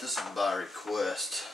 This is by request.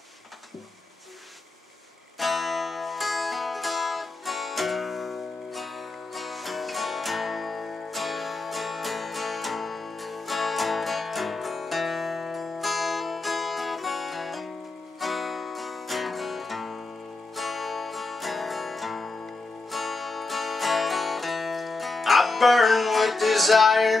I burn with desire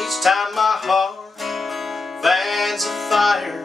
each time my heart fans a fire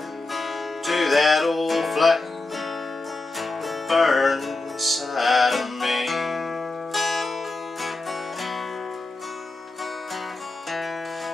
to that old flame that burns inside of me.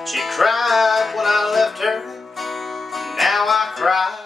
She cried when I left her, and now I cry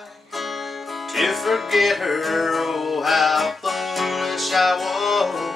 to forget her. Oh, how foolish I was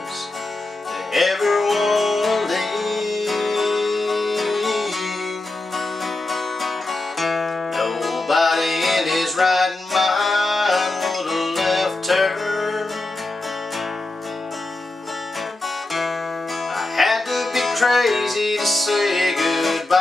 crazy to say goodbye.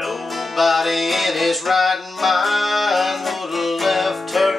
Nobody in his right mind would have left her.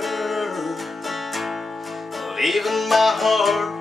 But even my heart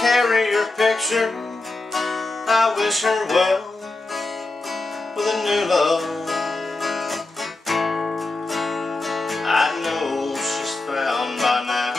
carry her picture. I wish her well with a new love. I know she's found by now.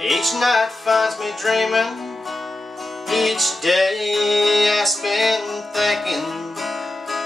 Each night finds me dreaming. Each day I spend thinking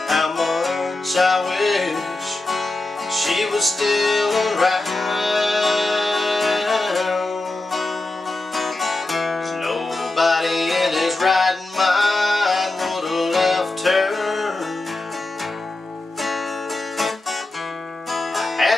how much I wish she was still around.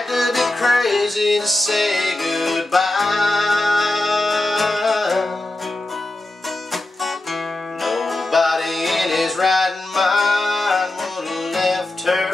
To be crazy to say goodbye. Nobody in his right mind would have left her.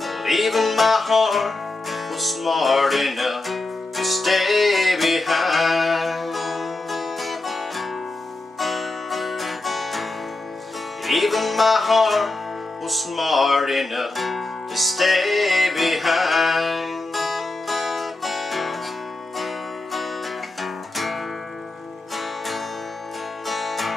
But even my heart was smart enough to stay behind. Even my heart was smart enough to stay behind.